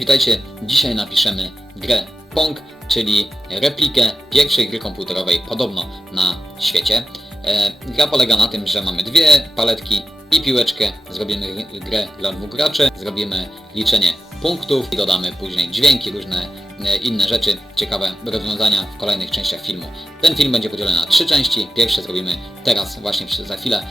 Witajcie, dzisiaj napiszemy grę Pong, czyli replikę pierwszej gry komputerowej podobno na świecie. E, gra polega na tym, że mamy dwie paletki i piłeczkę, zrobimy grę dla dwóch graczy, zrobimy liczenie punktów i dodamy później dźwięki, różne e, inne rzeczy, ciekawe rozwiązania w kolejnych częściach filmu. Ten film będzie podzielony na trzy części. Pierwsze zrobimy teraz, właśnie za chwilę,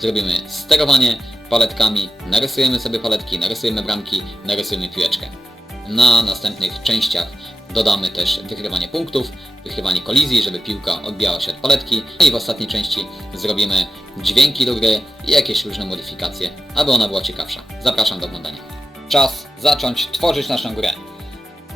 zrobimy sterowanie paletkami, narysujemy sobie paletki, narysujemy bramki, narysujemy piłeczkę. Na następnych częściach dodamy też wygrywanie punktów, wygrywanie kolizji, żeby piłka odbijała się od paletki. No i w ostatniej części zrobimy dźwięki do gry i jakieś różne modyfikacje, aby ona była ciekawsza. Zapraszam do oglądania. Czas zacząć tworzyć naszą grę.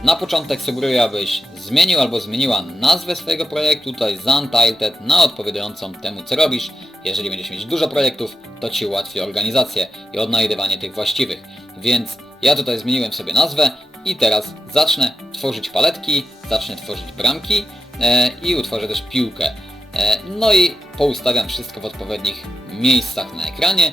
Na początek sugeruję, abyś zmienił albo zmieniła nazwę swojego projektu, tutaj z Untitled na odpowiadającą temu co robisz. Jeżeli będziesz mieć dużo projektów, to Ci ułatwi organizację i odnajdywanie tych właściwych. Więc ja tutaj zmieniłem sobie nazwę i teraz zacznę tworzyć paletki, zacznę tworzyć bramki e, i utworzę też piłkę. E, no i poustawiam wszystko w odpowiednich miejscach na ekranie,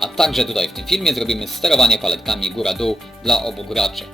a także tutaj w tym filmie zrobimy sterowanie paletkami góra-dół dla obu graczy.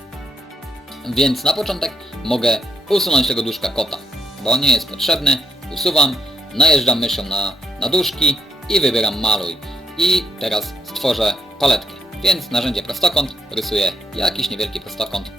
Więc na początek mogę usunąć tego duszka kota, bo nie jest potrzebny. Usuwam, najeżdżam myszą na, na duszki i wybieram maluj. I teraz stworzę paletkę. Więc narzędzie prostokąt, rysuję jakiś niewielki prostokąt.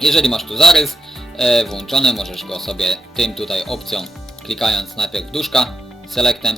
Jeżeli masz tu zarys e, włączony, możesz go sobie tym tutaj opcją, klikając najpierw duszka, selectem,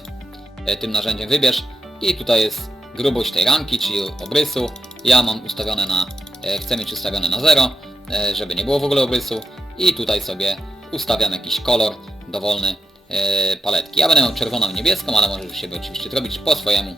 e, tym narzędziem wybierz i tutaj jest grubość tej ramki, czyli obrysu. Ja mam ustawione na, e, chcę mieć ustawione na 0, e, żeby nie było w ogóle obrysu i tutaj sobie ustawiam jakiś kolor dowolny e, paletki. Ja będę miał czerwoną niebieską, ale możesz sobie oczywiście zrobić po swojemu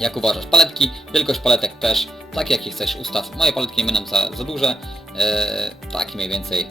jak uważasz. Paletki, wielkość paletek też, tak jak chcesz ustaw. Moje paletki nie będą za, za duże, e, tak mniej więcej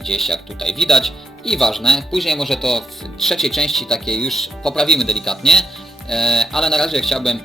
gdzieś jak tutaj widać. I ważne, później może to w trzeciej części takie już poprawimy delikatnie, e, ale na razie chciałbym, e,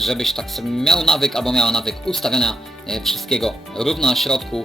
żebyś tak sobie miał nawyk albo miała nawyk ustawiania wszystkiego równo na środku,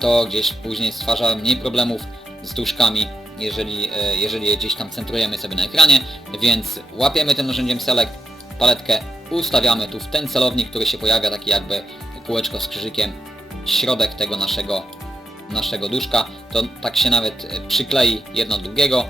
to gdzieś później stwarza mniej problemów z duszkami, jeżeli, jeżeli je gdzieś tam centrujemy sobie na ekranie, więc łapiemy tym narzędziem Select, paletkę, ustawiamy tu w ten celownik, który się pojawia, taki jakby kółeczko z krzyżykiem, środek tego naszego, naszego duszka, to tak się nawet e, przyklei jedno do drugiego,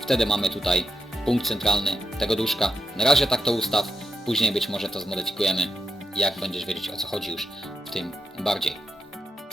wtedy mamy tutaj punkt centralny tego duszka. Na razie tak to ustaw, później być może to zmodyfikujemy, jak będziesz wiedzieć o co chodzi już w tym bardziej.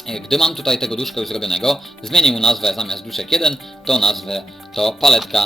E, Gdy mam tutaj tego duszka już zrobionego, zmienię mu nazwę zamiast duszek 1, to nazwę to paletka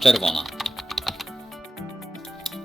czerwona.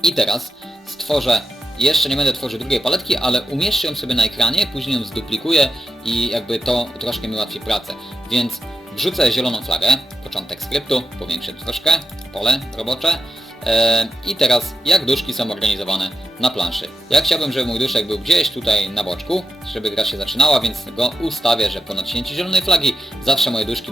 I teraz stworzę, jeszcze nie będę tworzył drugiej paletki, ale umieszczę ją sobie na ekranie, później ją zduplikuję i jakby to troszkę mi ułatwi pracę. Więc wrzucę zieloną flagę, początek skryptu, powiększę troszkę pole robocze. E, I teraz jak duszki są organizowane na planszy. Ja chciałbym, żeby mój duszek był gdzieś tutaj na boczku, żeby gra się zaczynała, więc go ustawię, że po naciśnięciu zielonej flagi zawsze moje duszki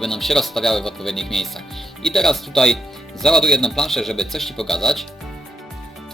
będą się rozstawiały w odpowiednich miejscach. I teraz tutaj załaduję jedną planszę, żeby coś Ci pokazać.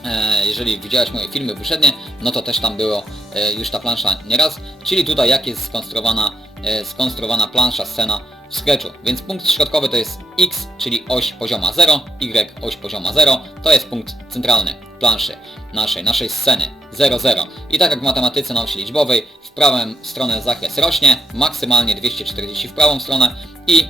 E, jeżeli widziałeś moje filmy poprzednie, no to też tam było e, już ta plansza nieraz, czyli tutaj jak jest skonstruowana, e, skonstruowana plansza, scena w Scratchu. Więc punkt środkowy to jest X, czyli oś pozioma 0, Y oś pozioma 0, to jest punkt centralny planszy naszej, naszej sceny 0, 0. I tak jak w matematyce na osi liczbowej, w prawą stronę zakres rośnie, maksymalnie 240 w prawą stronę i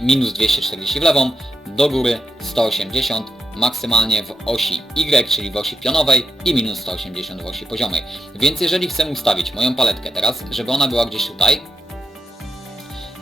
minus 240 w lewą, do góry 180 maksymalnie w osi Y, czyli w osi pionowej i minus 180 w osi poziomej. Więc jeżeli chcę ustawić moją paletkę teraz, żeby ona była gdzieś tutaj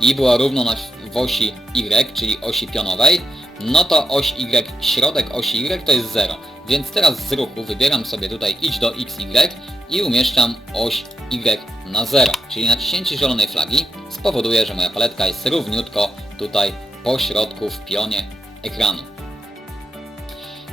i była równo na, w osi Y, czyli osi pionowej, no to oś Y, środek osi Y to jest 0. Więc teraz z ruchu wybieram sobie tutaj idź do XY i umieszczam oś Y na 0. Czyli naciśnięcie zielonej flagi spowoduje, że moja paletka jest równiutko tutaj po środku w pionie ekranu.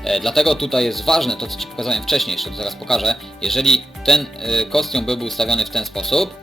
E, Dlatego tutaj jest ważne to, co Ci pokazałem wcześniej, jeszcze to zaraz pokażę. Jeżeli ten e, kostium byłby ustawiony w ten sposób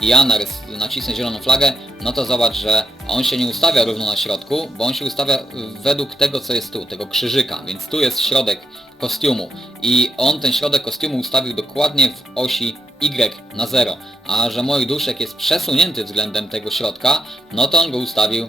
i ja nacisnę zieloną flagę, no to zobacz, że on się nie ustawia równo na środku, bo on się ustawia e, według tego, co jest tu, tego krzyżyka, więc tu jest środek kostiumu i on ten środek kostiumu ustawił dokładnie w osi Y na 0, a że mój duszek jest przesunięty względem tego środka, no to on go ustawił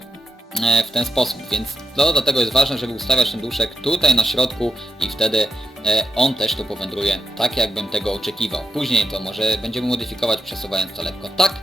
w ten sposób, więc to dlatego jest ważne, żeby ustawiać ten duszek tutaj na środku i wtedy e, on też tu powędruje tak, jakbym tego oczekiwał. Później to może będziemy modyfikować przesuwając to lekko tak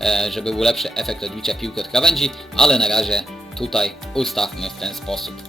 e, żeby był lepszy efekt odbicia piłki od krawędzi, ale na razie tutaj ustawmy w ten sposób.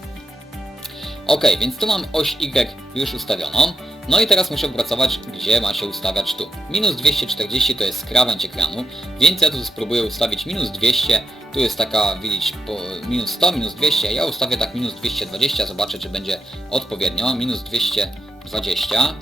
Ok, więc tu mam oś Y już ustawioną. No i teraz muszę opracować, gdzie ma się ustawiać tu. Minus 240 to jest krawędź ekranu, więc ja tu spróbuję ustawić minus 200. Tu jest taka, widzieć, po minus 100, minus 200. Ja ustawię tak minus 220, zobaczę, czy będzie odpowiednio. Minus 220.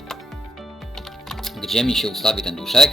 Gdzie mi się ustawi ten duszek?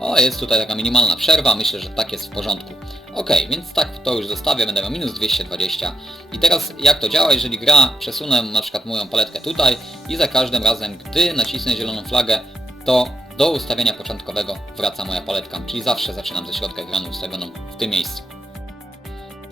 O, jest tutaj taka minimalna przerwa, myślę, że tak jest w porządku. Ok, więc tak to już zostawię, będę miał minus 220. I teraz jak to działa, jeżeli gra, przesunę na przykład moją paletkę tutaj i za każdym razem, gdy nacisnę zieloną flagę, to do ustawienia początkowego wraca moja paletka, czyli zawsze zaczynam ze środka ekranu ustawioną w tym miejscu.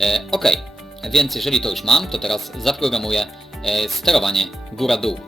E, ok, więc jeżeli to już mam, to teraz zaprogramuję e, sterowanie góra-dół.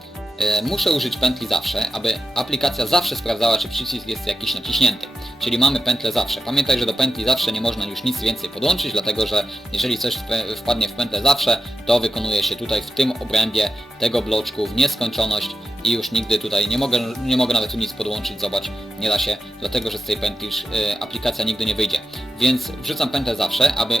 E, muszę użyć pętli zawsze, aby aplikacja zawsze sprawdzała, czy przycisk jest jakiś naciśnięty. Czyli mamy pętlę zawsze. Pamiętaj, że do pętli zawsze nie można już nic więcej podłączyć, dlatego że jeżeli coś wpadnie w pętlę zawsze, to wykonuje się tutaj w tym obrębie tego bloczku w nieskończoność i już nigdy tutaj nie mogę, nie mogę nawet tu nic podłączyć, zobacz, nie da się, dlatego że z tej pętli już, y, aplikacja nigdy nie wyjdzie. Więc wrzucam pętlę zawsze, aby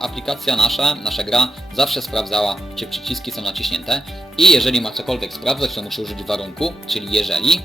aplikacja nasza, nasza gra zawsze sprawdzała, czy przyciski są naciśnięte i jeżeli ma cokolwiek sprawdzać, to muszę użyć warunku, czyli jeżeli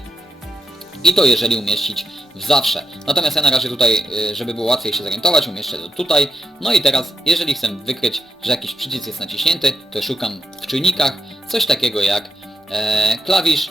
i to jeżeli umieścić w zawsze. Natomiast ja na razie tutaj, y, żeby było łatwiej się zorientować, umieszczę to tutaj. No i teraz, jeżeli chcę wykryć, że jakiś przycisk jest naciśnięty, to szukam w czujnikach coś takiego jak e, klawisz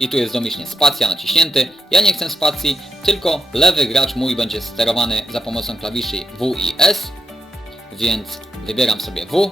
i tu jest domyślnie spacja naciśnięty. Ja nie chcę spacji, tylko lewy gracz mój będzie sterowany za pomocą klawiszy W i S, więc wybieram sobie W.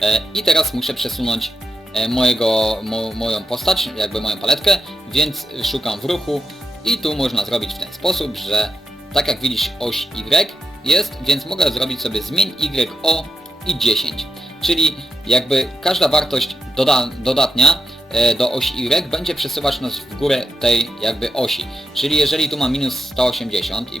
E, I teraz muszę przesunąć e, mojego, mo, moją postać, jakby moją paletkę, więc szukam w ruchu i tu można zrobić w ten sposób, że tak jak widzisz oś Y jest, więc mogę zrobić sobie zmień Y o i 10. Czyli jakby każda wartość doda, dodatnia e, do osi Y będzie przesuwać nas w górę tej jakby osi. Czyli jeżeli tu mam minus 180 i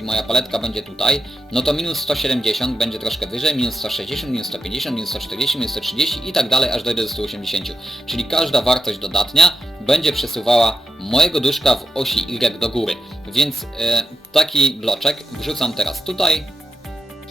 moja paletka będzie tutaj, no to minus 170 będzie troszkę wyżej, minus 160, minus 150, minus 140, minus 130 i tak dalej, aż dojdę do 180. Czyli każda wartość dodatnia będzie przesuwała mojego duszka w osi Y do góry. Więc e, taki bloczek wrzucam teraz tutaj,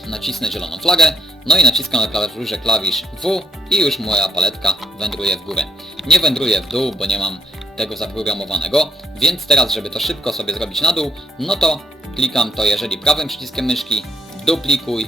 nacisnę zieloną flagę, no i naciskam na klawiaturze klawisz W i już moja paletka wędruje w górę. Nie wędruje w dół, bo nie mam tego zaprogramowanego, więc teraz, żeby to szybko sobie zrobić na dół, no to klikam to jeżeli prawym przyciskiem myszki, duplikuj,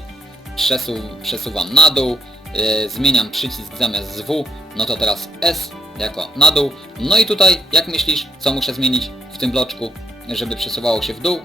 przesu przesuwam na dół, yy, zmieniam przycisk zamiast W, no to teraz S jako na dół. No i tutaj, jak myślisz, co muszę zmienić w tym bloczku, żeby przesuwało się w dół?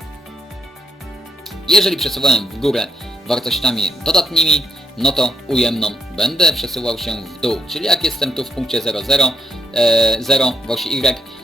Jeżeli przesuwałem w górę wartościami dodatnimi, no to ujemną będę przesuwał się w dół. Czyli jak jestem tu w punkcie 0,0, e, 0 w osi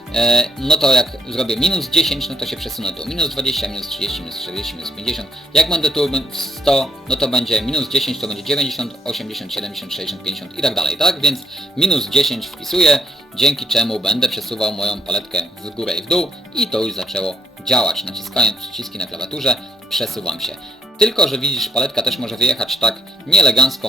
Y, e, no to jak zrobię minus 10, no to się przesunę tu. Minus 20, minus 30, minus 40, minus 50. Jak będę tu w 100, no to będzie minus 10, to będzie 90, 80, 70, 60, 50 i tak dalej, tak? Więc minus 10 wpisuję, dzięki czemu będę przesuwał moją paletkę w górę i w dół i to już zaczęło działać. Naciskając przyciski na klawiaturze, przesuwam się. Tylko, że widzisz, paletka też może wyjechać tak nieelegancko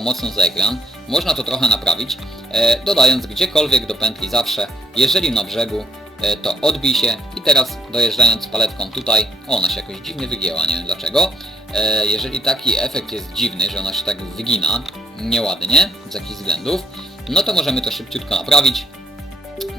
mocno za ekran. Można to trochę naprawić, e, dodając gdziekolwiek do pętli zawsze, jeżeli na brzegu, e, to odbij się i teraz dojeżdżając paletką tutaj, o, ona się jakoś dziwnie wygięła, nie wiem dlaczego. E, jeżeli taki efekt jest dziwny, że ona się tak wygina, nieładnie, z jakichś względów, no to możemy to szybciutko naprawić,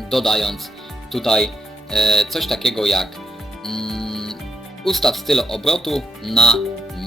dodając tutaj e, coś takiego jak mm, ustaw styl obrotu na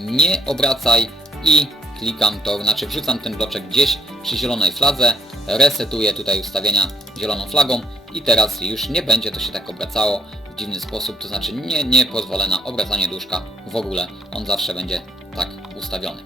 nie obracaj i klikam to, znaczy wrzucam ten bloczek gdzieś przy zielonej fladze, resetuję tutaj ustawienia zieloną flagą i teraz już nie będzie to się tak obracało w dziwny sposób, to znaczy nie, nie pozwolę na obracanie duszka w ogóle, on zawsze będzie tak ustawiony.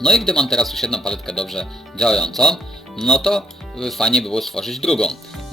No i gdy mam teraz już jedną paletkę dobrze działającą, no to fajnie było stworzyć drugą.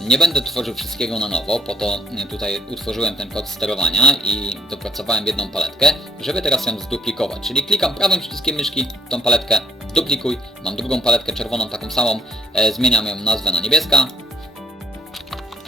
Nie będę tworzył wszystkiego na nowo, po to y, tutaj utworzyłem ten kod sterowania i dopracowałem jedną paletkę, żeby teraz ją zduplikować. Czyli klikam prawym przyciskiem myszki tą paletkę, duplikuj, mam drugą paletkę czerwoną taką samą, e, zmieniam ją nazwę na niebieska,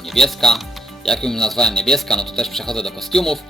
niebieska, jak ją nazwałem niebieska, no to też przechodzę do kostiumów,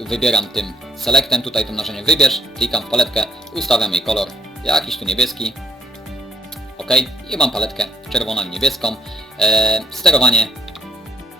wybieram tym selectem, tutaj to narzędzie wybierz, klikam w paletkę, ustawiam jej kolor, jakiś tu niebieski, ok, i mam paletkę czerwoną i niebieską, e, sterowanie,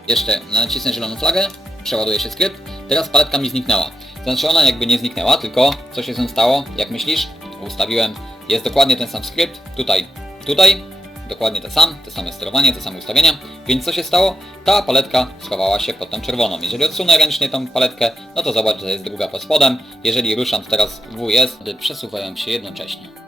jeszcze nacisnę zieloną flagę, przeładuje się skrypt, teraz paletka mi zniknęła. Znaczy ona jakby nie zniknęła, tylko co się z nią stało? Jak myślisz? Ustawiłem, jest dokładnie ten sam skrypt, tutaj, tutaj, dokładnie te sam, te same sterowanie, te same ustawienia, więc co się stało? Ta paletka schowała się pod tą czerwoną. Jeżeli odsunę ręcznie tą paletkę, no to zobacz, że jest druga pod spodem. Jeżeli ruszam teraz WS, przesuwają się jednocześnie.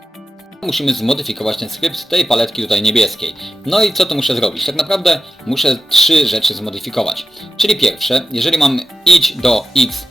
Musimy zmodyfikować ten skrypt tej paletki tutaj niebieskiej. No i co tu muszę zrobić? Tak naprawdę muszę trzy rzeczy zmodyfikować. Czyli pierwsze, jeżeli mam idź do X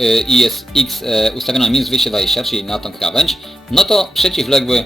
y, i jest X y, ustawiona na minus 220, czyli na tą krawędź, no to przeciwległy y,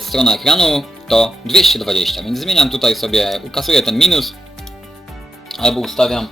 strona ekranu to 220, więc zmieniam tutaj sobie, ukasuję ten minus albo ustawiam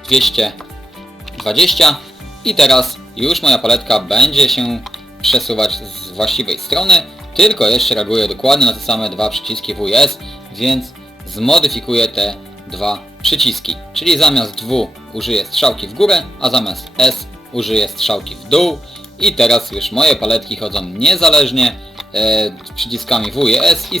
220 i teraz już moja paletka będzie się przesuwać z właściwej strony, tylko jeszcze reaguje dokładnie na te same dwa przyciski WS, więc zmodyfikuję te dwa przyciski. Czyli zamiast W użyję strzałki w górę, a zamiast S użyję strzałki w dół i teraz już moje paletki chodzą niezależnie e, przyciskami W i S i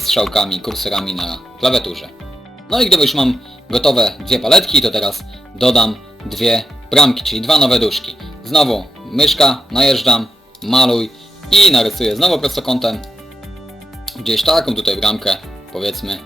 strzałkami, kursorami na klawiaturze. No i gdy już mam gotowe dwie paletki, to teraz dodam dwie bramki, czyli dwa nowe duszki. Znowu myszka, najeżdżam, maluj i narysuję znowu prostokątem gdzieś taką tutaj bramkę, powiedzmy.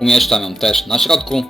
Umieszczam ją też na środku.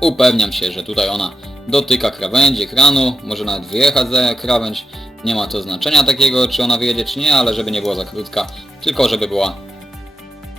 Upewniam się, że tutaj ona dotyka krawędzi ekranu, może nawet wyjechać za krawędź. Nie ma to znaczenia takiego, czy ona wyjedzie, czy nie, ale żeby nie była za krótka, tylko żeby była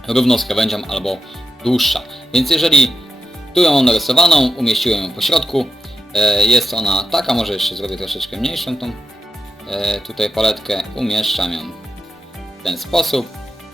równo z krawędzią albo dłuższa. Więc jeżeli tu ją mam narysowaną, umieściłem ją po środku, e, jest ona taka, może jeszcze zrobię troszeczkę mniejszą tą e, tutaj paletkę, umieszczam ją w ten sposób.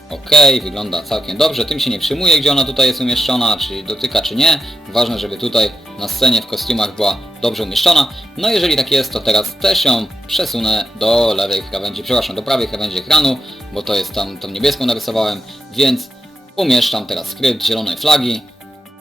Ok, wygląda całkiem dobrze, tym się nie przyjmuję, gdzie ona tutaj jest umieszczona, czy dotyka, czy nie. Ważne, żeby tutaj na scenie w kostiumach była dobrze umieszczona. No jeżeli tak jest, to teraz też ją przesunę do lewej krawędzi, przepraszam, do prawej krawędzi ekranu, bo to jest tam, tą niebieską narysowałem, więc umieszczam teraz skrypt zielonej flagi.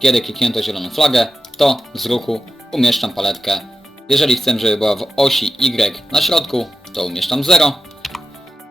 Kiedy kliknięto zieloną flagę, to z ruchu umieszczam paletkę. Jeżeli chcę, żeby była w osi Y na środku, to umieszczam 0.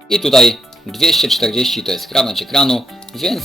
I tutaj 240 to jest krawędź ekranu, więc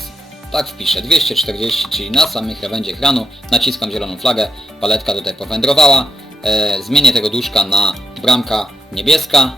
tak wpiszę 240, czyli na samej krawędzi ekranu, naciskam zieloną flagę, paletka tutaj powędrowała, e, zmienię tego duszka na bramka niebieska,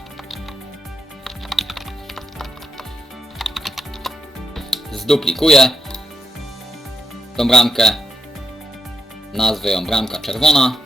zduplikuję tą bramkę, nazwę ją bramka czerwona.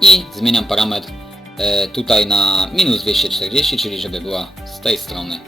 I zmieniam parametr tutaj na minus 240, czyli żeby była z tej strony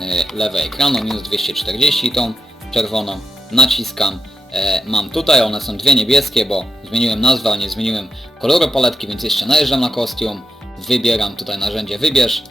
e, lewej ekranu, minus 240 tą czerwoną, naciskam, e, mam tutaj, one są dwie niebieskie, bo zmieniłem nazwę, ale nie zmieniłem koloru paletki, więc jeszcze najeżdżam na kostium, wybieram tutaj narzędzie wybierz,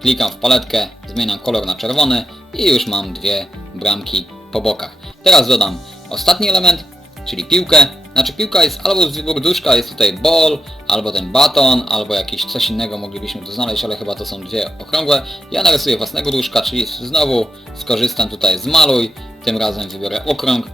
klikam w paletkę, zmieniam kolor na czerwony i już mam dwie bramki po bokach. Teraz dodam ostatni element, czyli piłkę. Znaczy piłka jest albo z wyboru duszka, jest tutaj ball, albo ten baton, albo jakieś coś innego moglibyśmy tu znaleźć, ale chyba to są dwie okrągłe. Ja narysuję własnego duszka, czyli znowu skorzystam tutaj z maluj, tym razem wybiorę okrąg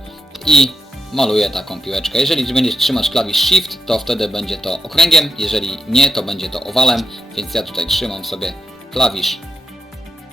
i maluję taką piłeczkę. Jeżeli będziesz trzymać klawisz Shift, to wtedy będzie to okręgiem, jeżeli nie, to będzie to owalem, więc ja tutaj trzymam sobie klawisz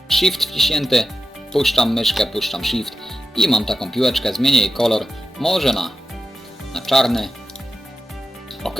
Shift wciśnięty, puszczam myszkę, puszczam Shift i mam taką piłeczkę, zmienię jej kolor, może na, na czarny, ok,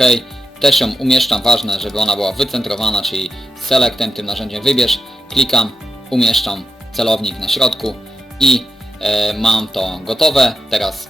też ją umieszczam, ważne, żeby ona była wycentrowana, czyli selectem, tym narzędziem wybierz, klikam, umieszczam celownik na środku i e, mam to gotowe, teraz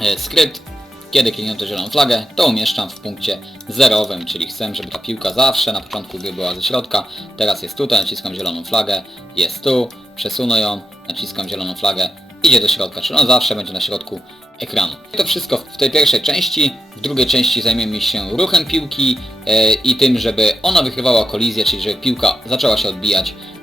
e, skrypt, kiedy kliknięto zieloną flagę, to umieszczam w punkcie zerowym, czyli chcę, żeby ta piłka zawsze na początku gry była ze środka. Teraz jest tutaj, naciskam zieloną flagę, jest tu, przesunę ją, naciskam zieloną flagę, idzie do środka, czyli on zawsze będzie na środku ekranu. To wszystko w tej pierwszej części. W drugiej części zajmiemy się ruchem piłki e, i tym, żeby ona wykrywała kolizję, czyli żeby piłka zaczęła się odbijać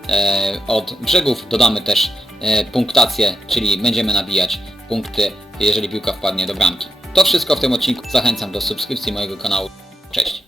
e, od brzegów. Dodamy też e, punktację, czyli będziemy nabijać punkty, jeżeli piłka wpadnie do bramki. To wszystko w tym odcinku. Zachęcam do subskrypcji mojego kanału. Cześć!